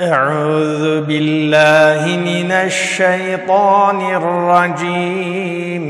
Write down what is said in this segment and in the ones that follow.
أعوذ بالله من الشيطان الرجيم.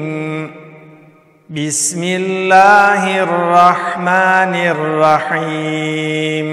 بسم الله الرحمن الرحيم.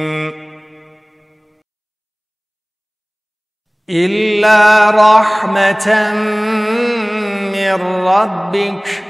إلا رحمة من ربك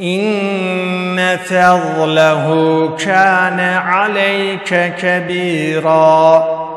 إن فضله كان عليك كبيراً.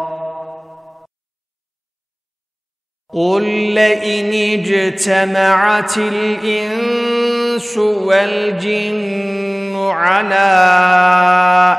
قل لئن اجتمعت الإنس والجن على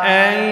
أن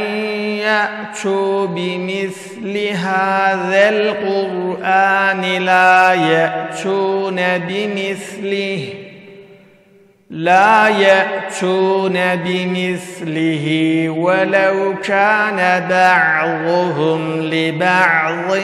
يأتوا بمثل هذا القرآن لا يأتون بمثله لا يأتون بمثله ولو كان بعضهم لبعض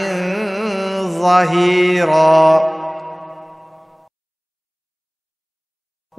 ظهيرا.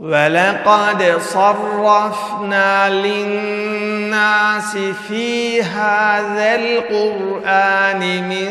ولقد صرفنا للناس في هذا القرآن من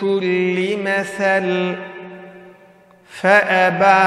كل مثل فأبى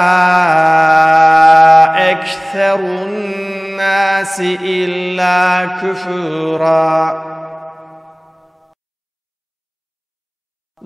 أكثر الناس إلا كفوراً.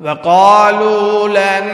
وقالوا لن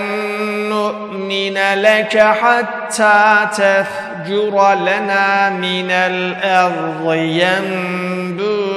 نؤمن لك حتى تفجر لنا من الأرض ينبوعا.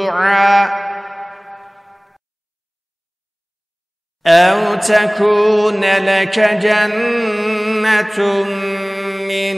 أو تكون لك جنة من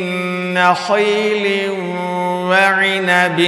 نخيل وعنب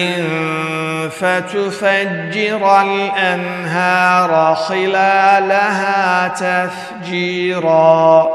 فتفجر الأنهار خلالها تفجيرا.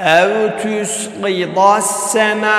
أو تسقط السماء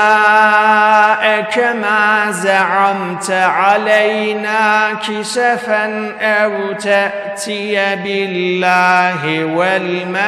كما زعمت علينا كسفا أو تأتي بالله والملائكة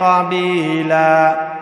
قبيلاً.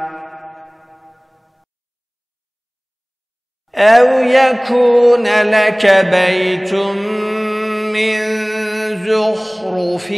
أو يكون لك بيت من زخرف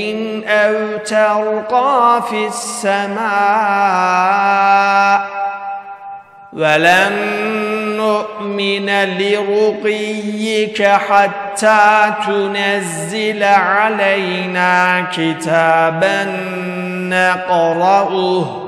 أو ترقى في السماء ولن نؤمن لرقيك حتى تنزل علينا كتابا نقرأه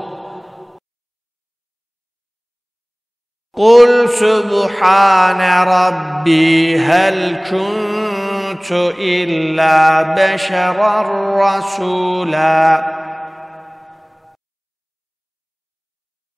قل سبحان ربي هل كنت إلا بشرا رسولا.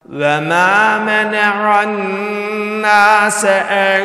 وما منع الناس أن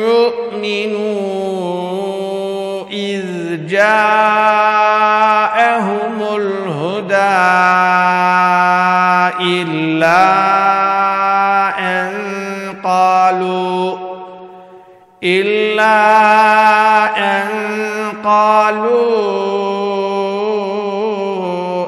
يؤمنوا إذ جاءهم الهدى إلا إلا أن قالوا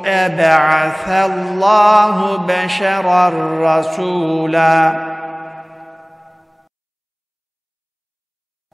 أبعث الله بشرا رسولا.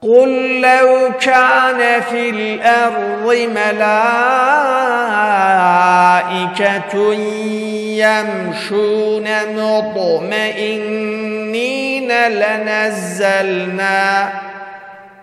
قل لو كان في الأرض ملائكة يمشون مطمئنين لنزلنا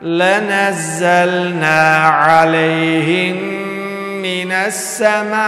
لنزلنا عليهم من السماء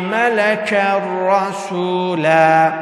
ملكا رسولا.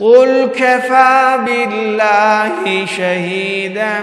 قل كفى بالله شهيدا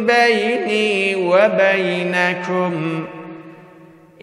بيني وبينكم.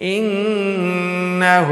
إنه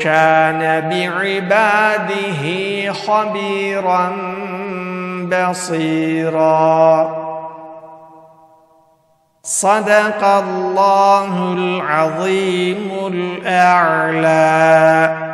كان بعباده خبيرا بصيرا. صدق الله العظيم الأعلى.